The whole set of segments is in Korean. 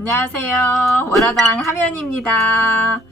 안녕하세요. 월화당 하면입니다.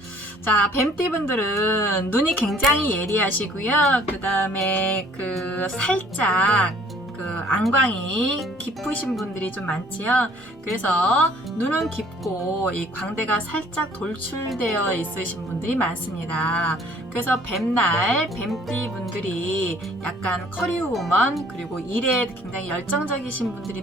자, 뱀띠분들은 눈이 굉장히 예리하시고요. 그 다음에 그 살짝 그 안광이 깊으신 분들이 좀 많지요. 그래서 눈은 깊고 이 광대가 살짝 돌출되어 있으신 분들이 많습니다. 그래서 뱀날 뱀띠 분들이 약간 커리우먼 그리고 일에 굉장히 열정적이신 분들이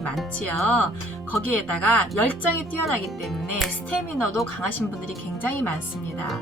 많지요. 거기에다가 열정이 뛰어나기 때문에 스태미너도 강하신 분들이 굉장히 많습니다.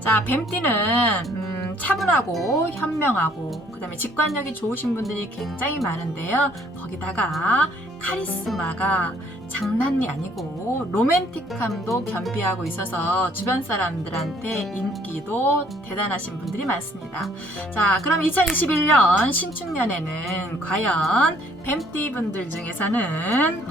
자, 뱀띠는 음, 차분하고 현명하고 그다음에 직관력이 좋으신 분들이 굉장히 많은데요. 거기다가 카리스마가 장난이 아니고 로맨틱함도 겸비하고 있어서 주변 사람들한테 인기도 대단하신 분들이 많습니다. 자, 그럼 2021년 신축년에는 과연 뱀띠 분들 중에서는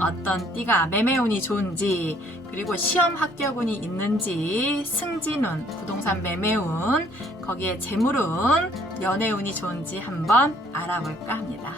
어떤 띠가 매매운이 좋은지 그리고 시험 합격운이 있는지 승진운, 부동산 매매운, 거기에 재물운, 연애운이 좋은지 한번 알아볼까 합니다.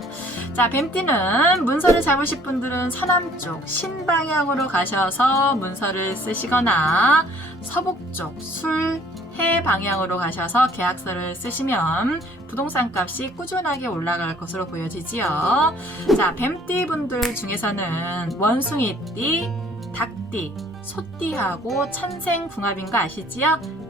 자, 뱀띠는 문서를 잡으실 분들은 서남 쪽 신방향으로 가셔서 문서를 쓰시거나 서북 쪽 술, 해 방향으로 가셔서 계약서를 쓰시면 부동산 값이 꾸준하게 올라갈 것으로 보여지지요. 자, 뱀띠 분들 중에서는 원숭이띠, 닭띠, 소띠하고 천생 궁합인 거 아시지요?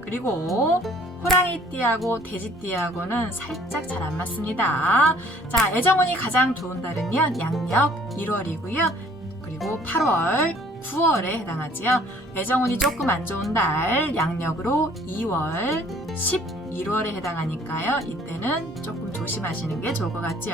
그리고 호랑이띠하고 돼지띠하고는 살짝 잘 안 맞습니다. 자, 애정운이 가장 좋은 달은요, 양력 1월이고요. 그리고 8월, 9월에 해당하지요. 애정운이 조금 안 좋은 달, 양력으로 2월, 11월에 해당하니까요. 이때는 조금 조심하시는 게 좋을 것 같죠.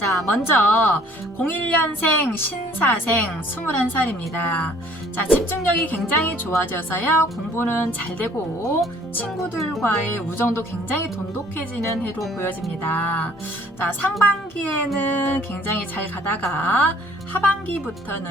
자, 먼저 01년생 신사생 21살입니다. 자, 집중력이 굉장히 좋아져서요. 공부는 잘 되고 친구들과의 우정도 굉장히 돈독해지는 해로 보여집니다. 자, 상반기에는 굉장히 잘 가다가 하반기부터는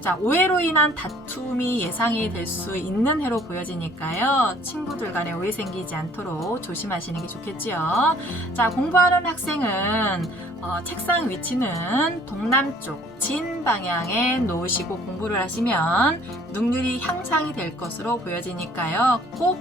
자, 오해로 인한 다툼이 예상이 될 수 있는 해로 보여지니까요. 친구들 간에 오해 생기지 않도록 조심하시는 게 좋겠지요. 자, 공부하는 학생은 어, 책상 위치는 동남쪽 진 방향에 놓으시고 공부를 하시면 능률이 향상이 될 것으로 보여지니까요. 꼭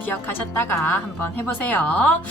기억하셨다가 한번 해보세요.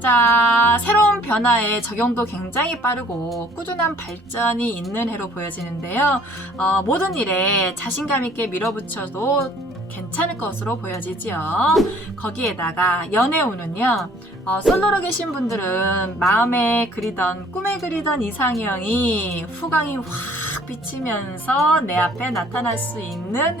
자, 새로운 변화에 적용도 굉장히 빠르고 꾸준한 발전이 있는 해로 보여지는데요. 어, 모든 일에 자신감 있게 밀어붙여도 괜찮을 것으로 보여지지요. 거기에다가 연애운은요. 어, 솔로로 계신 분들은 마음에 그리던 꿈에 그리던 이상형이 후광이 확 비치면서 내 앞에 나타날 수 있는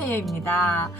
해입니다.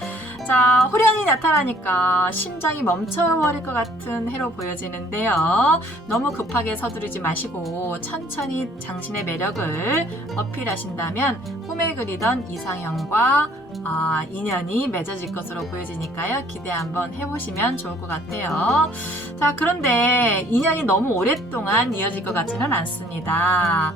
자, 호련이 나타나니까 심장이 멈춰버릴 것 같은 해로 보여지는데요. 너무 급하게 서두르지 마시고 천천히 당신의 매력을 어필하신다면 꿈에 그리던 이상형과 아, 인연이 맺어질 것으로 보여지니까요. 기대 한번 해보시면 좋을 것 같아요. 자, 그런데 인연이 너무 오랫동안 이어질 것 같지는 않습니다.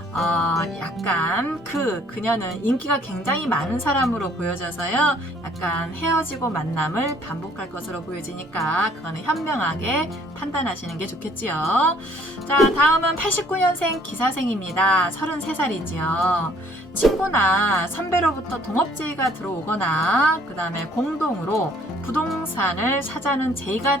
어, 약간 그 그녀는 인기가 굉장히 많은 사람으로 보여져서요. 약간 헤어 지고 만남을 반복할 것으로 보여지니까 그거는 현명하게 판단하시는 게 좋겠지요. 자, 다음은 89년생 기사생입니다. 33살이지요. 친구나 선배로부터 동업제의가 들어오거나 그 다음에 공동으로 부동산을 사자는 제의가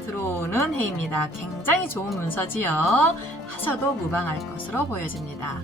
들어오는 해입니다. 굉장히 좋은 문서지요. 하셔도 무방할 것으로 보여집니다.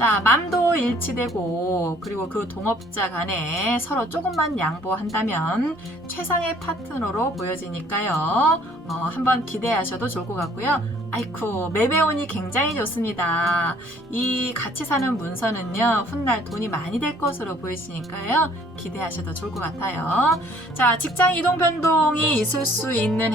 자, 맘도 일치되고 그리고 그 동업자 간에 서로 조금만 양보한다면 최상의 파트너로 보여지니까요. 어, 한번 기대하셔도 좋을 것 같고요. 아이쿠, 매매운이 굉장히 좋습니다. 이 같이 사는 문서는요, 훗날 돈이 많이 될 것으로 보이시니까요, 기대하셔도 좋을 것 같아요. 자, 직장 이동 변동이 있을 수 있는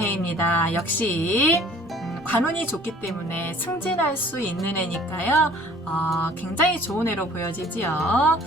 해입니다. 역시, 음, 관운이 좋기 때문에 승진할 수 있는 해니까요, 어, 굉장히 좋은 해로 보여지지요.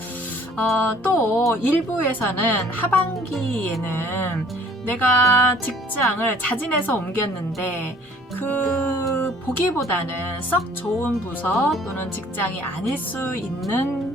어, 또, 일부에서는 하반기에는 내가 직장을 자진해서 옮겼는데 그 보기보다는 썩 좋은 부서 또는 직장이 아닐 수 있는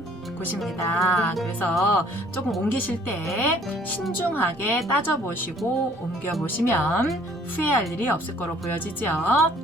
곳입니다. 그래서 조금 옮기실 때 신중하게 따져보시고 옮겨보시면 후회할 일이 없을 거로 보여지죠.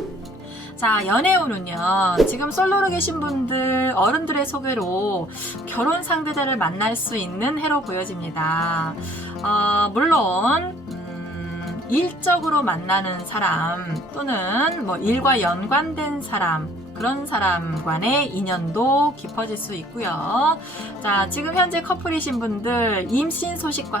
자, 연애운은요, 지금 솔로로 계신 분들, 어른들의 소개로 결혼 상대자를 만날 수 있는 해로 보여집니다. 어, 물론, 음, 일적으로 만나는 사람 또는 뭐 일과 연관된 사람, 그런 사람 간의 인연도 깊어질 수 있고요. 자, 지금 현재 커플이신 분들 임신 소식과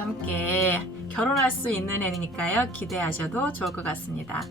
함께 결혼할 수 있는 해니까요. 기대하셔도 좋을 것 같습니다.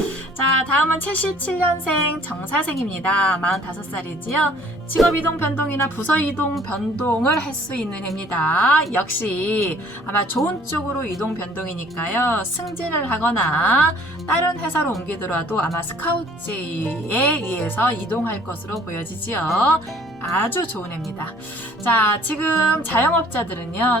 자, 다음은 77년생 정사생입니다. 45살이지요. 직업 이동 변동이나 부서 이동 변동을 할 수 있는 해입니다. 역시 아마 좋은 쪽으로 이동 변동이니까요. 승진을 하거나 다른 회사로 옮기더라도 아마 스카우트제에 의해서 이동할 것으로 보여지지요. 아주 좋은 해입니다. 자, 지금 자영업자들은요,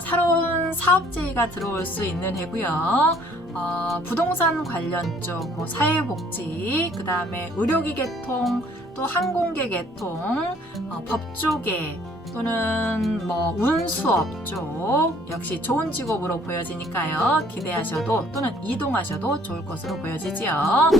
새로운 사업제의가 들어올 수 있는 해고요. 어, 부동산 관련 쪽, 뭐 사회복지, 그 다음에 의료기 계통, 또 항공계 계통, 어, 법조계, 또는 뭐 운수업 쪽 역시 좋은 직업으로 보여지니까요. 기대하셔도 또는 이동하셔도 좋을 것으로 보여지지요.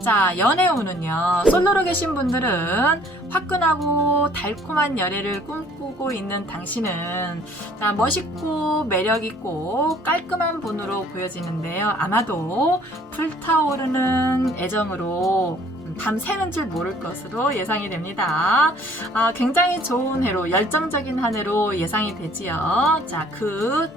자 연애운은요. 솔로로 계신 분들은 화끈하고 달콤한 연애를 꿈꾸고 있는 당신은 자 멋있고 매력있고 깔끔한 분으로 보여지는데요. 아마도 불타오르는 애정으로 밤새는 줄 모를 것으로 예상이 됩니다. 아, 굉장히 좋은 해로 열정적인 한 해로 예상이 되지요. 자, 그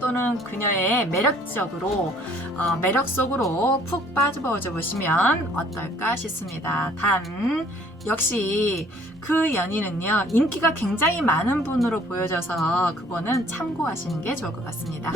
또는 그녀의 매력적으로 어, 매력 속으로 푹 빠져보자 보시면 어떨까 싶습니다. 단 역시 그 연인은요 인기가 굉장히 많은 분으로 보여져서 그거는 참고하시는 게 좋을 것 같습니다.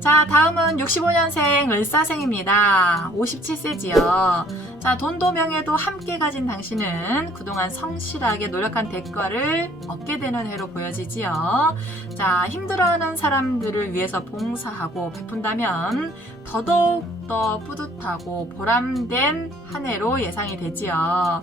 자, 다음은 65년생 을사생입니다. 57세지요. 자, 돈도 명예도 함께 가진 당신은 그동안 성실하게 노력한 대가를 얻게 되는 해로 보여지지요. 자, 힘들어하는 사람들을 위해서 봉사하고 베푼다면 더더욱 더 뿌듯하고 보람된 한 해로 예상이 되지요.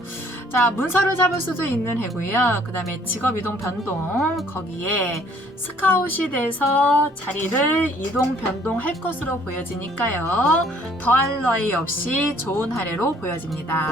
자, 문서를 잡을 수도 있는 해고요. 그 다음에 직업 이동 변동, 거기에 스카웃이 돼서 자리를 이동 변동할 것으로 보여지니까요. 더할 나위 없이 좋은 한 해로 보여집니다.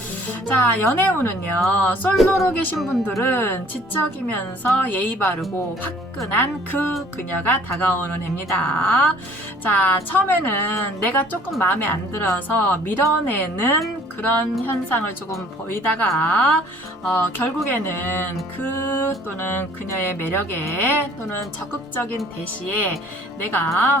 자, 연애운은요. 솔로로 계신 분들은 지적이면서 예의 바르고 화끈한 그 그녀가 다가오는 해입니다. 자, 처음에는 내가 조금 마음에 안 들어서 밀어내는 그런 현상을 조금 보이다가 어, 결국에는 그 또는 그녀의 매력에 또는 적극적인 대시에 내가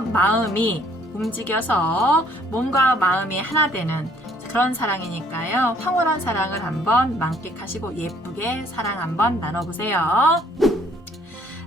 마음이 움직여서 몸과 마음이 하나 되는 그런 사랑이니까요. 황홀한 사랑을 한번 만끽하시고 예쁘게 사랑 한번 나눠보세요.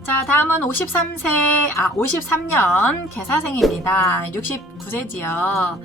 자, 다음은 53세, 아, 53년 개사생입니다. 69세지요.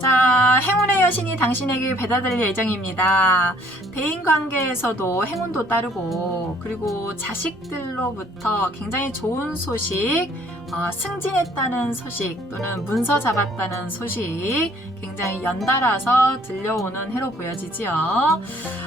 자, 행운의 여신이 당신에게 배달될 예정입니다. 대인 관계에서도 행운도 따르고, 그리고 자식들로부터 굉장히 좋은 소식, 어, 승진했다는 소식, 또는 문서 잡았다는 소식, 굉장히 연달아서 들려오는 해로 보여지지요.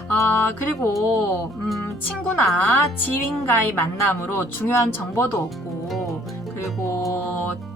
어, 그리고, 음, 친구나 지인과의 만남으로 중요한 정보도 얻고, 그리고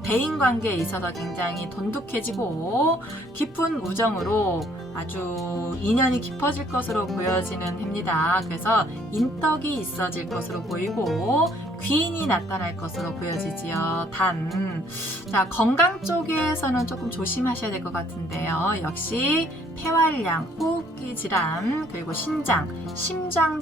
대인 관계에 있어서 굉장히 돈독해지고 깊은 우정으로 아주 인연이 깊어질 것으로 보여지는 해입니다. 그래서 인덕이 있어질 것으로 보이고 귀인이 나타날 것으로 보여지지요. 단, 자, 건강 쪽에서는 조금 조심하셔야 될 것 같은데요. 역시 폐활량, 호흡기 질환, 그리고 신장, 심장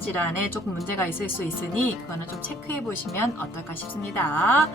질환에 조금 문제가 있을 수 있으니 그거는 좀 체크해 보시면 어떨까 싶습니다.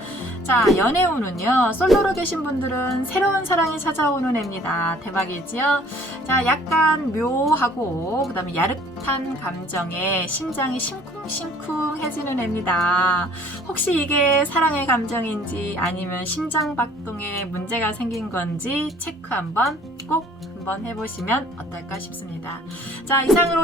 자, 연애운은요. 솔로로 계신 분들은 새로운 사랑이 찾아오는 해입니다. 대박이지요? 자, 약간 묘하고 그다음에 야릇한 감정에 심장이 심쿵 심쿵해지는 해입니다. 혹시 이게 사랑의 감정인지 아니면 심장 박동에 문제가 생긴 건지 체크 한번 꼭 한번 해보시면 어떨까 싶습니다. 자, 이상으로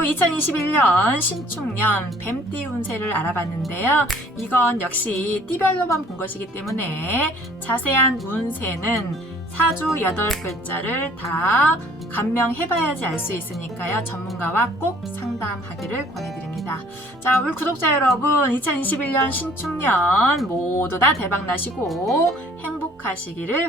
2021년 신축년 뱀띠 운세를 알아봤는데요. 이건 역시 띠별로만 본 것이기 때문에 자세한 운세는 사주 8글자를 다 감명해봐야지 알 수 있으니까요. 전문가와 꼭 상담하기를 권해드립니다. 자, 우리 구독자 여러분, 2021년 신축년 모두 다 대박 나시고 행복하시기를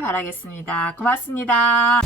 바라겠습니다. 고맙습니다.